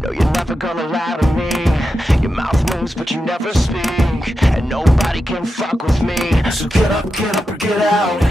No, you're never gonna lie to me. Your mouth moves, but you never speak. And nobody can fuck with me. So get up, get up, or get out.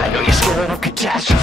I know you're scared of catastrophe.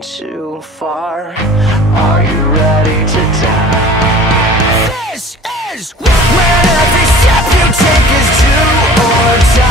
too far. Are you ready to die? This is where every step you take is do or die.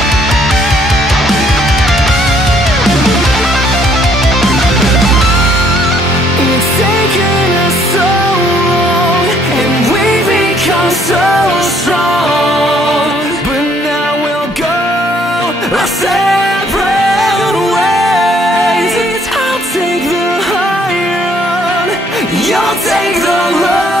take the love.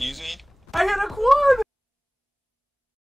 Excuse me? I hit a quad!